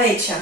пане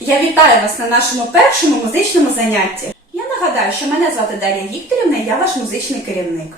Я вітаю вас на нашому першому музичному занятті. Я нагадаю, що мене звати Дар'я Вікторівна і я ваш музичний керівник.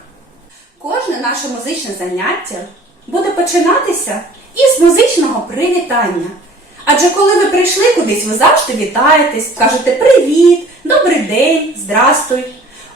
Кожне наше музичне заняття буде починатися із музичного привітання. Адже коли ви прийшли кудись, ви завжди вітаєтесь, кажете привіт, добрий день, здрастуй.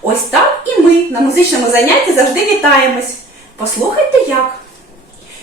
Ось так і ми на музичному занятті завжди вітаємось. Послухайте як.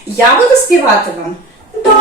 Я буду співати вам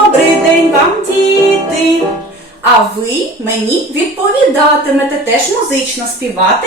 Добрий день вам, діти! А ви мені відповідатимете теж музично співати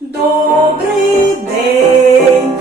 Добрий день!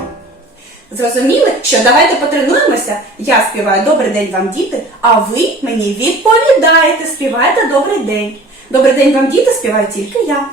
Зрозуміли, що давайте потренуємося. Я співаю Добрий день вам, діти, а ви мені відповідаєте, співайте Добрий день. Добрий день вам, діти, співаю тільки я.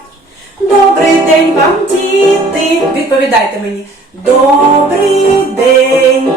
Добрий день вам, діти. Відповідайте мені. Добрий день.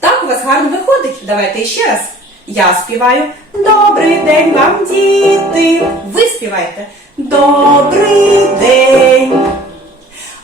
Так у вас гарно виходить. Давайте ще раз. Я співаю Добрий день вам, діти. Ви співаєте Добрий день.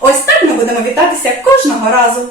Ось так ми будемо вітатися кожного разу.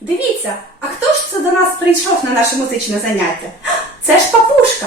Дивіться, а хто ж це до нас прийшов на наше музичне заняття? Це ж папушка.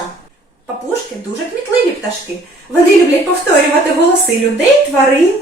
Папушки дуже кмітливі пташки. Вони люблять повторювати голоси людей, тварин.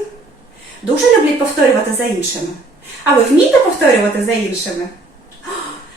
Дуже люблять повторювати за іншими. А ви вмієте повторювати за іншими?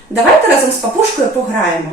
Давайте разом з папушкою пограємо.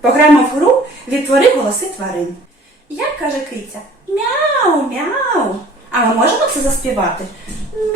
Пограємо в гру відтвори голоси тварин. Як каже киця? Мяу, мяу. А ми можемо це заспівати?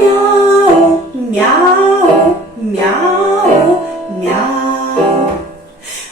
Мяу, мяу, мяу, мяу.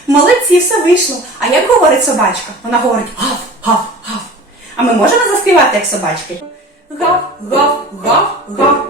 Молодці, все вийшло. А як говорить собачка? Вона говорить гав, гав, гав. А ми можемо заспівати як собачки? Гав, гав, гав, гав,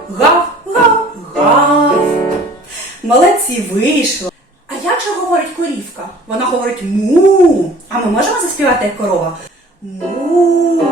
Молодці, вийшло. А як же говорить корівка? Вона говорить му. А ми можемо заспівати як корова? Му,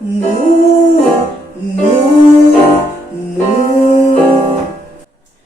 му, му, му.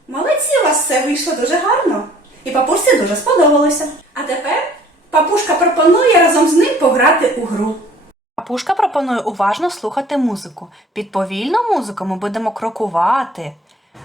Молодці, у вас все вийшло дуже гарно. І папусі дуже сподобалося. А тепер папушка пропонує разом з ним пограти у гру. Папушка пропонує уважно слухати музику. Під повільну музику ми будемо крокувати,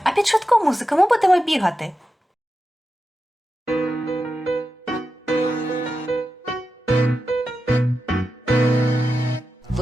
а під швидку музику ми будемо бігати.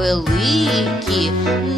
Великі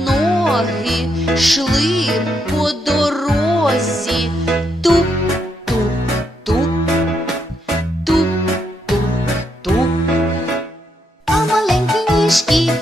ноги йшли по дорозі.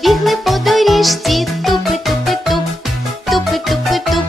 Бігли по доріжці. Тупи, тупи, туп, тупи, тупи, туп.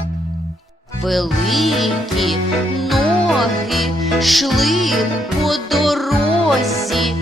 Великі ноги йшли по дорозі.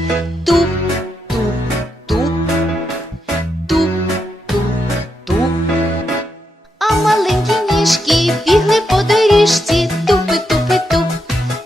Маленькі ніжки бігли по доріжці. Тупи, тупи, туп,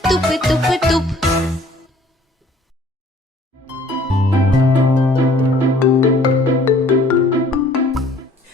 тупи, тупи, туп.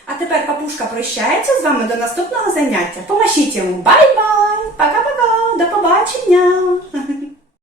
А тепер папушка прощається з вами до наступного заняття. Помашіть йому бай-бай! Пока-пока! До побачення!